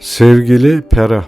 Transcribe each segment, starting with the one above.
Sevgili Pera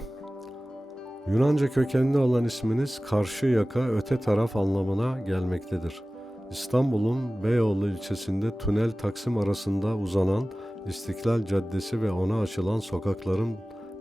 Yunanca kökenli olan isminiz karşı yaka öte taraf anlamına gelmektedir. İstanbul'un Beyoğlu ilçesinde Tünel Taksim arasında uzanan İstiklal Caddesi ve ona açılan sokakların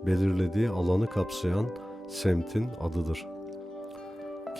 belirlediği alanı kapsayan semtin adıdır.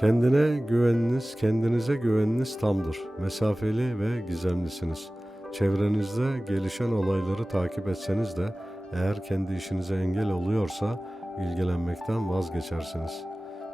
Kendine güveniniz, kendinize güveniniz tamdır. Mesafeli ve gizemlisiniz. Çevrenizde gelişen olayları takip etseniz de eğer kendi işinize engel oluyorsa ilgilenmekten vazgeçersiniz.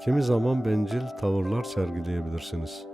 Kimi zaman bencil tavırlar sergileyebilirsiniz.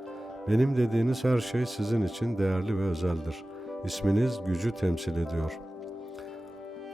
Benim dediğiniz her şey sizin için değerli ve özeldir. İsminiz gücü temsil ediyor.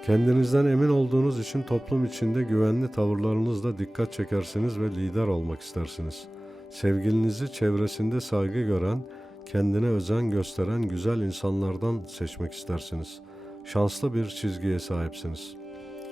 Kendinizden emin olduğunuz için toplum içinde güvenli tavırlarınızla dikkat çekersiniz ve lider olmak istersiniz. Sevgilinizi çevresinde saygı gören, kendine özen gösteren güzel insanlardan seçmek istersiniz. Şanslı bir çizgiye sahipsiniz.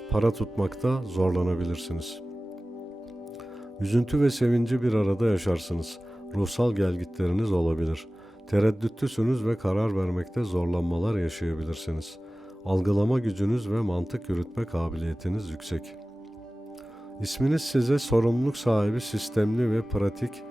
Para tutmakta zorlanabilirsiniz. Üzüntü ve sevinci bir arada yaşarsınız. Ruhsal gelgitleriniz olabilir. Tereddütlüsünüz ve karar vermekte zorlanmalar yaşayabilirsiniz. Algılama gücünüz ve mantık yürütme kabiliyetiniz yüksek. İsminiz size sorumluluk sahibi, sistemli ve pratik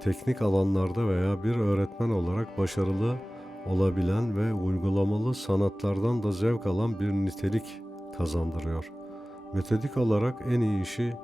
teknik alanlarda veya bir öğretmen olarak başarılı olabilen ve uygulamalı sanatlardan da zevk alan bir nitelik kazandırıyor. Metodik olarak en iyi işi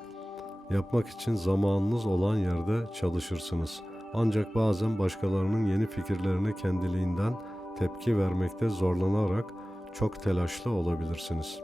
yapmak için zamanınız olan yerde çalışırsınz. Ancak bazen başkalarının yeni fikirlerine kendiliğinden tepki vermekte zorlanarak çok telaşlı olabilirsiniz.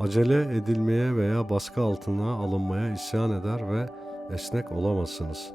Acele edilmeye veya baskı altına alınmaya isyan eder ve esnek olamazsınız.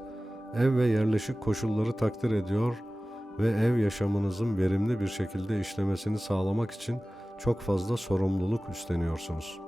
Ev ve yerleşik koşulları takdir ediyor ve ev yaşamınızın verimli bir şekilde işlemesini sağlamak için çok fazla sorumluluk üstleniyorsunuz.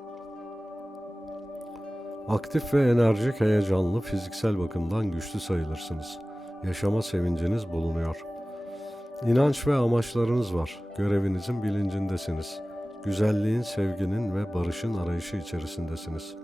Aktif ve enerjik, heyecanlı, fiziksel bakımdan güçlü sayılırsınız. Yaşama sevinciniz bulunuyor. İnanç ve amaçlarınız var. Görevinizin bilincindesiniz. Güzelliğin, sevginin ve barışın arayışı içerisindesiniz.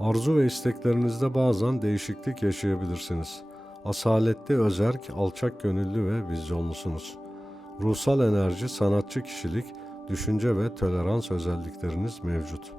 Arzu ve isteklerinizde bazen değişiklik yaşayabilirsiniz. Asaletli, özerk, alçak gönüllü ve vizyonlusunuz. Ruhsal enerji, sanatçı kişilik, düşünce ve tolerans özellikleriniz mevcut.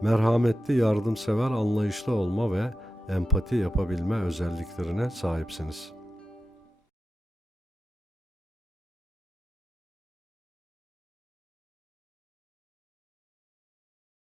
Merhametli, yardımsever, anlayışlı olma ve empati yapabilme özelliklerine sahipsiniz.''